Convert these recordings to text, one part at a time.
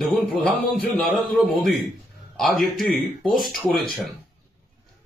দেখুন, প্রধানমন্ত্রী নরেন্দ্র মোদী আজ একটি পোস্ট করেছেন।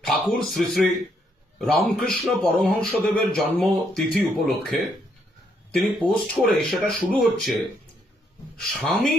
ঠাকুর শ্রী শ্রী রামকৃষ্ণ পরমহংসদেবের জন্ম তিথি উপলক্ষে তিনি পোস্ট করে সেটা শুরু হচ্ছে স্বামী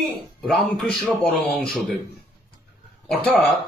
রামকৃষ্ণ পরমহংসদেব। অর্থাৎ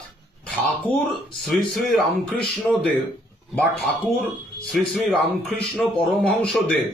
ঠাকুর শ্রী শ্রী রামকৃষ্ণ দেব বা ঠাকুর শ্রী শ্রী রামকৃষ্ণ পরমহংস দেব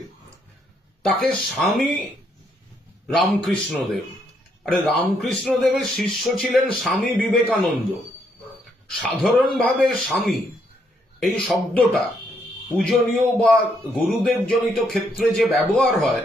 তাকে স্বামী রামকৃষ্ণ দেব আরে রামকৃষ্ণ দেবের শিষ্য ছিলেন স্বামী বিবেকানন্দ। সাধারণভাবে স্বামী, এই শব্দটা পূজনীয় বা গুরুদেব জনিত ক্ষেত্রে যে ব্যবহার হয়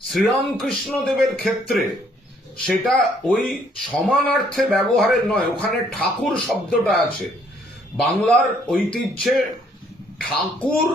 শ্রীরামকৃষ্ণ দেবের ক্ষেত্রে সেটা ওই সমানার্থে ব্যবহারের নয়, ওখানে ঠাকুর শব্দটা আছে। বাংলার ঐতিহ্যে ঠাকুর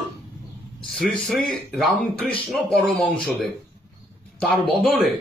শ্রী শ্রী রামকৃষ্ণ পরমংশদেব তার বদলে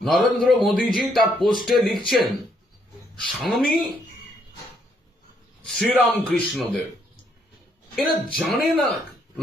নরেন্দ্র মোদীজি তার পোস্টে লিখছেন, স্বামী শ্রীরামকৃষ্ণদেব। এরা জানে না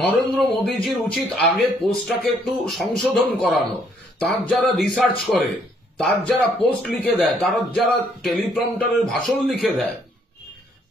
নরেন্দ্র মোদীজির উচিত আগে পোস্টটাকে একটু সংশোধন করানো। তার যারা রিসার্চ করে, তার যারা পোস্ট লিখে দেয়, তারা যারা টেলিপ্রম্পটারের ভাষণ লিখে দেয়,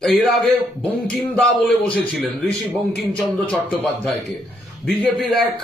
এর আগে বঙ্কিম দা বলে বসেছিলেন, ঋষি বঙ্কিমচন্দ্র চট্টোপাধ্যায়কে। বিজেপির এক,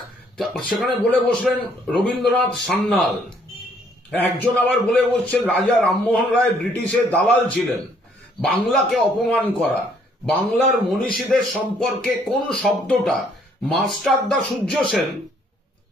সেখানে বলে বসলেন, রবীন্দ্রনাথ সান্যাল। একজন আবার বলে বলছেন রাজা রামমোহন রায় ব্রিটিশের দালাল ছিলেন। বাংলাকে অপমান করা। বাংলার মনীষীদের সম্পর্কে কোন শব্দটা? মাস্টার দা সূর্য সেন?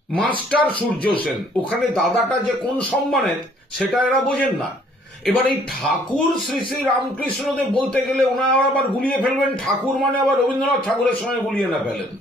মাস্টার সূর্য সেন, ওখানে দাদাটা যে কোন সম্মানের, সেটা এরা বোঝেন না। এবার এই ঠাকুর শ্রী শ্রী রামকৃষ্ণদেব বলতে গেলে ওনারা আবার গুলিয়ে ফেলবেন। ঠাকুর মানে আবার রবীন্দ্রনাথ ঠাকুরের সঙ্গে গুলিয়ে না ফেলেন।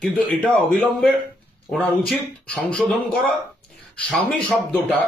কিন্তু এটা অবিলম্বে ওনার উচিত সংশোধন করা। স্বামী শব্দটা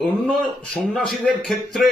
অন্য সন্ন্যাসীদের ক্ষেত্রে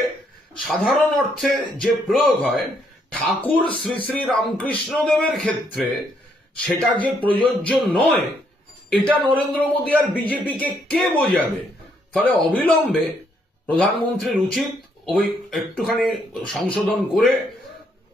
সাধারণ অর্থে যে প্রয়োগ হয়, ঠাকুর শ্রী শ্রী রামকৃষ্ণদেবের ক্ষেত্রে সেটা যে প্রযোজ্য নয়, এটা নরেন্দ্র মোদী আর বিজেপিকে কে বোঝাবে? ফলে অবিলম্বে প্রধানমন্ত্রীর উচিত ওই একটুখানি সংশোধন করে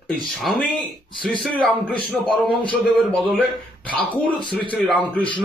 এই স্বামী শ্রী শ্রী রামকৃষ্ণ পরমহংসদেবের বদলে ঠাকুর শ্রী শ্রী রামকৃষ্ণ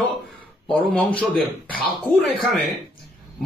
পরমহংসদেব। ঠাকুর এখানে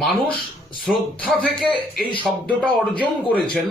মানুষ শ্রদ্ধা থেকে এই শব্দটা অর্জন করেছেন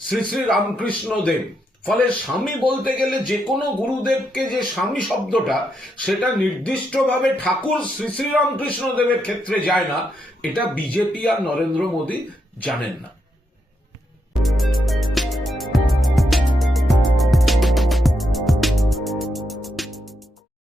শ্রী শ্রী রামকৃষ্ণ দেব ফলে স্বামী বলতে গেলে যে কোনো গুরুদেবকে যে স্বামী শব্দটা, সেটা নির্দিষ্টভাবে ঠাকুর শ্রী শ্রী রামকৃষ্ণ দেবের ক্ষেত্রে যায় না। এটা বিজেপি আর নরেন্দ্র মোদী জানেন না।